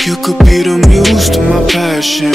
You could be the muse to my passion.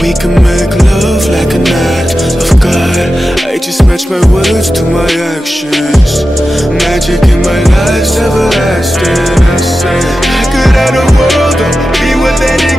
We can make love like an act of God. I just match my words to my actions. Magic in my life's everlasting. I say, I could have the world, or be with any.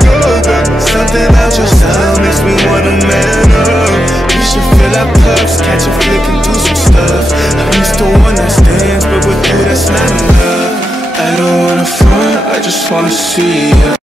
But something about your style makes me wanna man up. We should fill our cups, catch a flick and do just wanna see ya